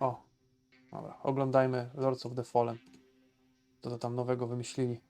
O, dobra, oglądajmy Lords of the Fallen. Co to tam nowego wymyślili?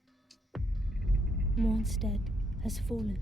Mornstead has fallen,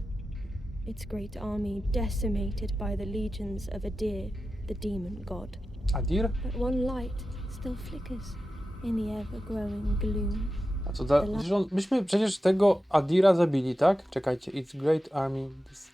its great army decimated by the legions of Adir, the demon god. Adir? But one light still flickers in the ever growing gloom. A co za... Przecież on, myśmy przecież tego Adira zabili, tak? Czekajcie. It's great army. This...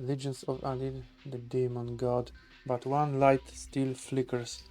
Legions of Adir, the demon god. But one light still flickers.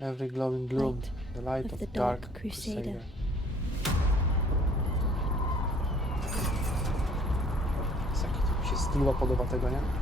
Every glowing gloom. Light The light of the dark, Dark Crusader. Crusader. Jest jaki to mi się stylowa podoba tego, nie?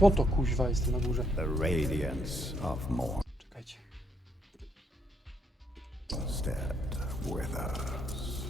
Co to kuźwa jest na górze? The radiance of Czekajcie. Mornstead withers.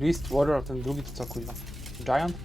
Beast, Warrior, ten drugi to co kuźwa? Giant?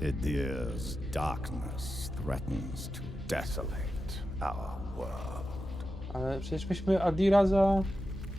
Idir's darkness threatens to desolate our world. Ale przecież myśmy Adira za...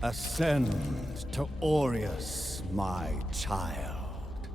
Ascend to Aureus, my child.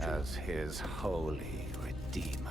As his holy redeemer.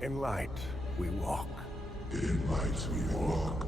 In light we walk. In light, we walk.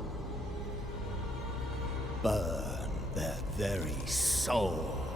Burn their very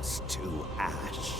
souls to ash.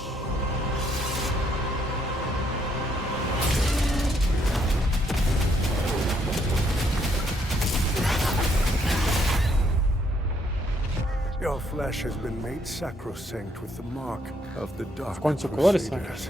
Your flesh has been made sacrosanct with the mark of the dark końcu kolory są. Crusaders.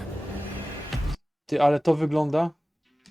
Ty, ale to wygląda...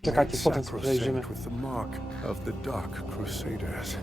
Czekajcie, Made potem sobie przejrzymy. sacrosanct with the mark of the dark crusaders.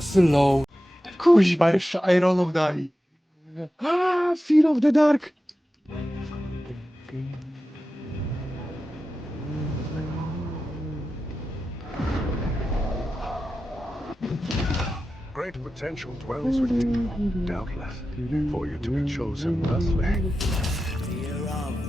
Slow. Kuźba, jeszcze Ironów dali. A, Fear of the Dark. Great potential dwells within you, doubtless, for you to be chosen thusly. fear of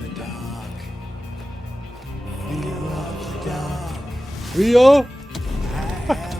the Rio!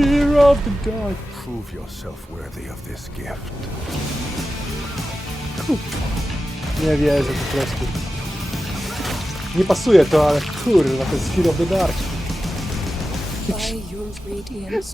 Fear of the Dark. Prove yourself worthy of this gift. Nie wierzę po prostu. Nie pasuje to, ale kurwa, to jest Fear of the Dark.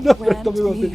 Dobra, grant to było ty-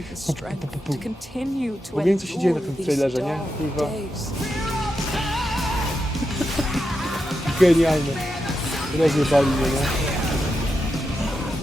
Bo wiem, co się dzieje na tym trailerze, nie? Kurwa. Genialne. Rozjebali mnie, nie?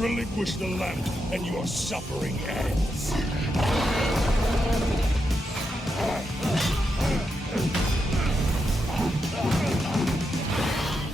Relinquish the lamp, and your suffering ends.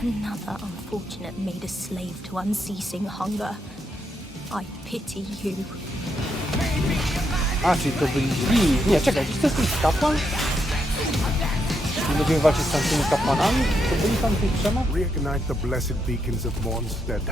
Another unfortunate made a slave to unceasing hunger. I pity you. A, czyli to byli źli. Nie, czekaj, czy to jest ten kapłan? Nie będziemy walczyć z tamtymi kapłanami? To byli tam tych trzema? Reignite the blessed beacons of Mornstead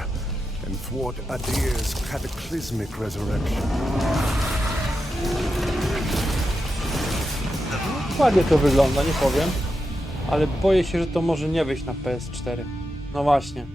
and thwart Adir's cataclysmic resurrection. Ładnie to wygląda, nie powiem. Ale boję się, że to może nie wyjść na PS4. No właśnie.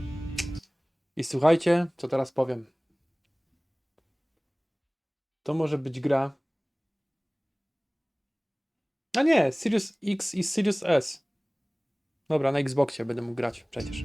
I słuchajcie, co teraz powiem. To może być gra. A nie, Sirius X i Sirius S. Dobra, na Xboxie będę mógł grać przecież.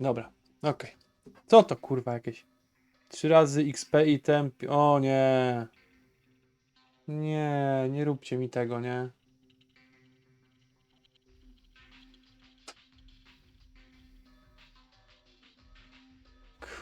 Dobra, okej. Co to kurwa jakieś? Trzy razy XP i temp. O nie. Nie, nie róbcie mi tego, nie.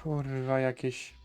Kurwa jakieś.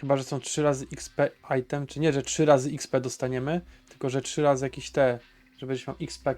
Chyba, że są trzy razy XP item, czy nie, że trzy razy XP dostaniemy, tylko że trzy razy jakieś te żebyś miał XP e,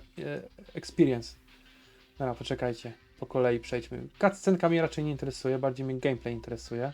experience. Dobra, poczekajcie. Po kolei przejdźmy. Cutscenka mnie raczej nie interesuje, bardziej mnie gameplay interesuje.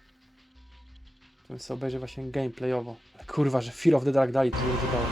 Więc sobie obejrzę właśnie gameplayowo. Ale kurwa, że Fear of the Dark dali, to wydało.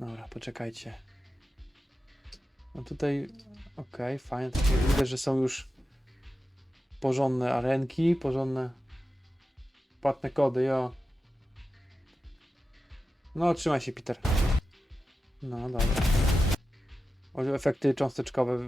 Dobra, poczekajcie. No tutaj, okej, fajnie. Takie widać, że są już porządne arenki, porządne płatne kody, jo. No, trzymaj się, Peter. No, dobra. O, efekty cząsteczkowe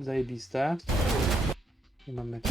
zajebiste. I mamy to.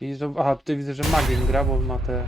I że, aha, tutaj widzę, że Magin gra, bo ma te...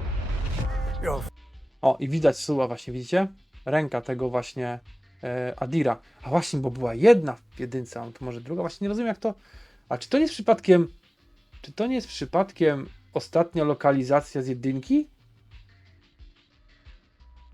O, i widać suła właśnie, widzicie? Ręka tego właśnie e, Adira. A właśnie, bo była jedna w jedynce, a to może druga. Właśnie nie rozumiem jak to... A czy to nie jest przypadkiem... Czy to nie jest przypadkiem ostatnia lokalizacja z jedynki?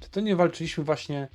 Czy to nie walczyliśmy właśnie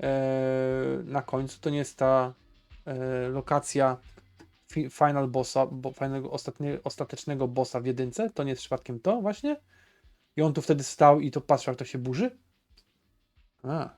e, na końcu? To nie jest ta e, lokacja fi, final bossa, bo, finalnego, ostatnie, ostatecznego bossa w jedynce? To nie jest przypadkiem to właśnie? I on tu wtedy stał i to patrzył jak to się burzy? A,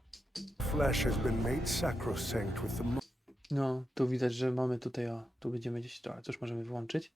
no, tu widać, że mamy tutaj, o, tu będziemy gdzieś, to, cóż możemy wyłączyć?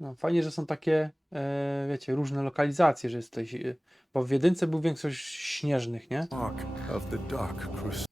No, fajnie, że są takie, e, wiecie, różne lokalizacje, że jesteś, e, bo w jedynce był większość śnieżnych, nie? mark of the Dark Crusade.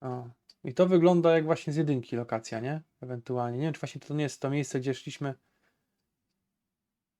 O. I to wygląda jak właśnie z jedynki lokacja, nie? Ewentualnie. Nie wiem, czy właśnie to nie jest to miejsce, gdzie szliśmy.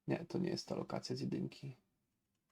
Nie, to nie jest ta lokacja z jedynki.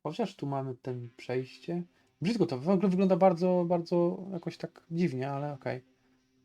Chociaż tu mamy ten przejście. Brzydko to w ogóle wygląda bardzo, bardzo jakoś tak dziwnie, ale okej.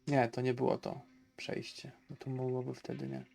Nie, to nie było to przejście. No to mogłoby wtedy nie.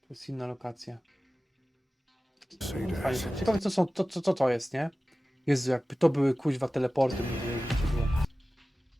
To jest inna lokacja. Ciekawe co są, to, to jest, nie? Jezu, jakby to były kuźwa teleporty.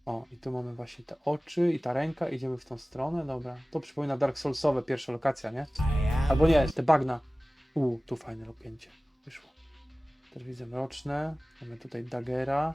O, i tu mamy właśnie te oczy i ta ręka, idziemy w tą stronę, dobra. To przypomina Dark Soulsowe, pierwsza lokacja, nie? Albo nie, te bagna. U, tu fajne lopięcie. Wyszło. Też widzę mroczne. Mamy tutaj Daggera.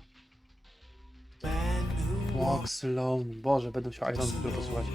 Walk Sloan. Boże, będę musiał Iron Man posłuchać.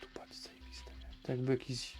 Tu patrz, zajebiste, nie? To jakby jakiś...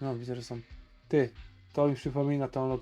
No, widzę, że są... Ty, to mi przypomina tą, e,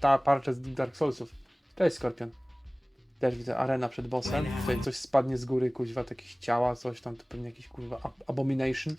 ta parczę z Dark Soulsów. Cześć, Skorpion. Też widzę arena przed bossem. Tutaj coś spadnie z góry, kuźwa, to jakieś ciała, coś tam, to pewnie jakiś kurwa ab- abomination.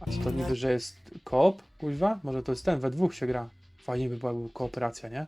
A to niby, że jest koop, kuźwa? Może to jest ten, we dwóch się gra. Fajnie by była kooperacja, nie?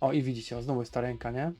O i widzicie, o, znowu jest ta ręka, nie?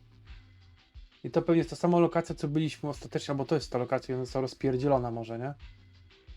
I to pewnie jest ta sama lokacja, co byliśmy ostatecznie, albo to jest ta lokacja ona została rozpierdzielona może, nie?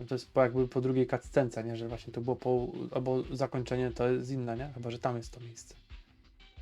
No to jest po, jakby po drugiej cutscence, nie? Że właśnie to było po, albo zakończenie to jest inne, nie? Chyba, że tam jest to miejsce.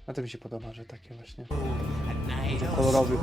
A to mi się podoba, że takie właśnie kolorowych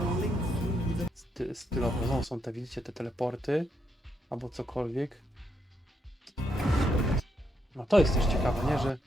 sty, stylowo. No są te, widzicie, te teleporty albo cokolwiek. No to jest też ciekawe, nie? Że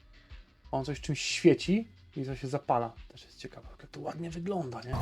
on coś czymś świeci i to się zapala. Też jest ciekawe, jak to ładnie wygląda, nie?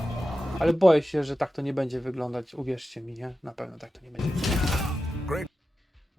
Ale boję się, że tak to nie będzie wyglądać, uwierzcie mi, nie? Na pewno tak to nie będzie wyglądać.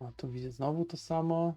A tu widzę znowu to samo.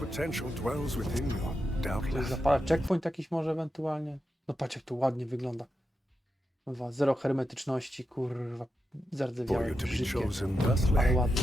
Potential dwells within you, Coś doubtless. zapala checkpoint jakiś może ewentualnie. No patrz jak to ładnie wygląda. Kurwa, zero hermetyczności, kurwa, For zardzewiałe, you to be brzydkie, chosen ale ładnie.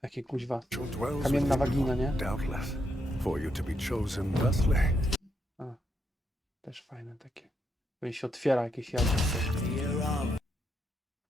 Takie kuźwa, Potential dwells kamienna within wagina, nie? Doubtless. For you to be chosen thusly. Też fajne takie. Pewnie się otwiera jakieś jadło.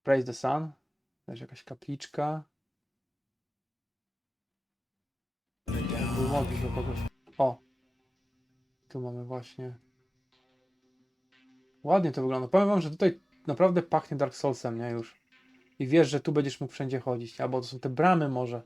Praise the Sun. Też jakaś kapliczka. Mogli do kogoś. O! Tu mamy właśnie. Ładnie to wygląda. Powiem wam, że tutaj naprawdę pachnie Dark Soulsem, nie? Już. I wiesz, że tu będziesz mógł wszędzie chodzić. Albo to są te bramy może.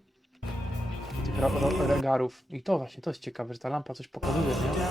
Tych regarów. I to właśnie, to jest ciekawe, że ta lampa coś pokazuje, nie?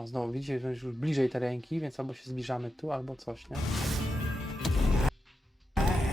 O, znowu widzicie, że już bliżej te ręki, więc albo się zbliżamy tu, albo coś, nie?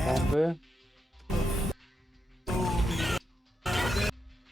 Bomby.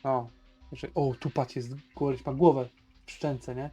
O, że, o, tu patrz, jest koleś ma głowę w szczęce, nie?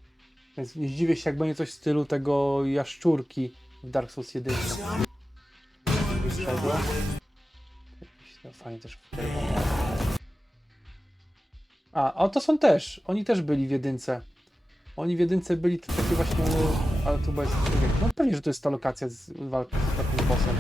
Więc nie zdziwię się, jak będzie coś w stylu tego jaszczurki w Dark Souls 1. Czego? No, Fajnie też. A, a to są też, oni też byli w jedynce. Oni w jedynce byli to takie właśnie, ale tu jest, no pewnie, że to jest ta lokacja z walki z takim bossem.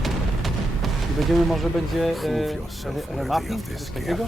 I będziemy, może będzie e, re- remapping, coś takiego?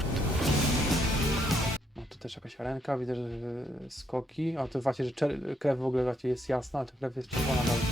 Też jakaś arenka, widzę, że skoki. A to właśnie, że krew w ogóle właśnie jest jasna, a ta krew jest czerwona dalej.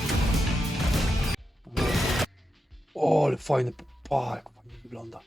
O, ale fajny, jak fajnie wygląda.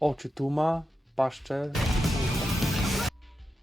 Oczy tu ma, paszcze.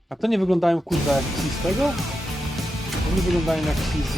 A to nie wyglądają kurwa jak ci z tego? To nie wyglądają jak ci z...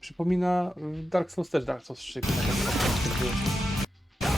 Przypomina y, Dark Souls też Dark Souls 3. kurwa, tak, tak, tak.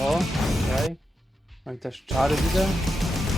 O, okej. No i też czary widzę.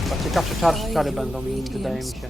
Chyba ciekawsze czary, By czary będą, mi- wydaje mi się.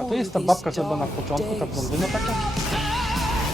A to jest ta babka, co była na początku, ta blondyna taka?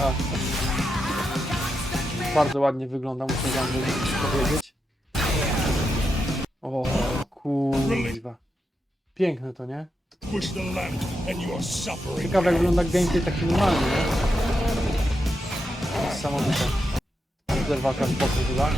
A. Bardzo ładnie wygląda, muszę wam powiedzieć. O, kurwa. Piękne to, nie? Ciekawe jak wygląda gameplay taki normalny, nie? Niesamowite. Zerwaka z boku chyba.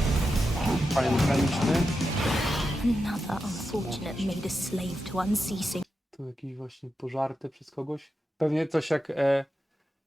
Fajny, mechaniczny. Another unfortunate made a slave to unceasing jakiś właśnie pożarty przez kogoś. Pewnie coś jak... E,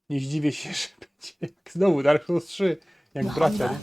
nie zdziwię się, że będzie jak znowu Dark Souls 3. Jak bracia?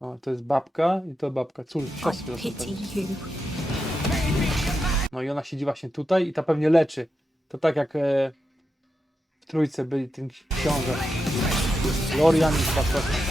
O, to jest babka i to babka, I siostry. No i ona siedzi właśnie tutaj i ta pewnie leczy. To tak jak e, w trójce byli tym książę. Lorian i Patrocki.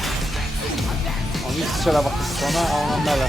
Ich strzela w stronę, a ona mele.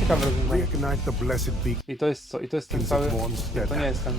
Ciekawe rozwiązanie. I to jest co? I to jest ten cały... Mornstead To nie jest ten.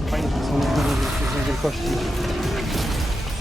Fajnie, że są różne wielkości.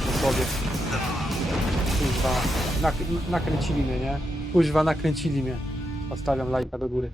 Dosłownie. Kuźwa, nak nakręcili mnie, nie? Kuźwa, nakręcili mnie. Odstawiam lajka do góry.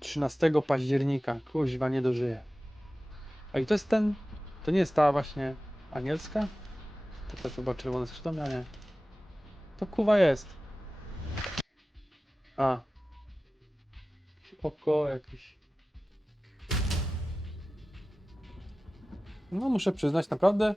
13 października. Kuźwa, nie dożyję. A i to jest ten... To nie jest ta właśnie anielska? To to chyba czerwone skrzydło, a nie. To kuwa jest. A. Oko, jakieś... No muszę przyznać, naprawdę,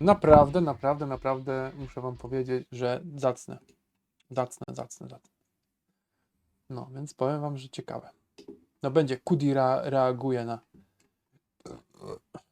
naprawdę, naprawdę, naprawdę muszę wam powiedzieć, że zacne. Zacne, zacne, zacne. No, więc powiem wam, że ciekawe. No będzie, Kudi rea- reaguje na